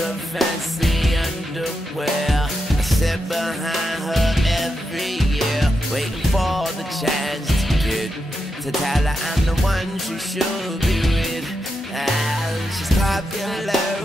of fancy underwear. I sit behind her every year, waiting for the chance to get to tell her I'm the one she should be with. And she's popular.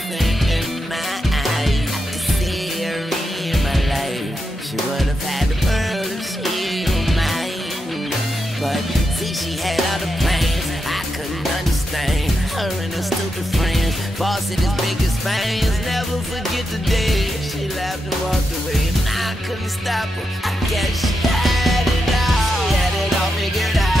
Spaniards never forget the day she laughed and walked away, and I couldn't stop her. I guess she had it all. She had it all figured out.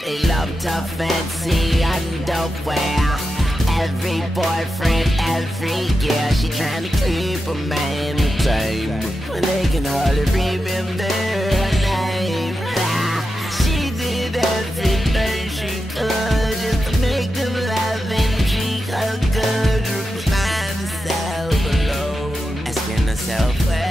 They love to fancy underwear. Every boyfriend, every girl She trying to keep a man tame When they can hardly read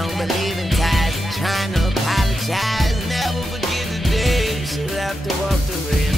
don't believe in ties. I'm trying to apologize. Never forget the days you left to walk the rain.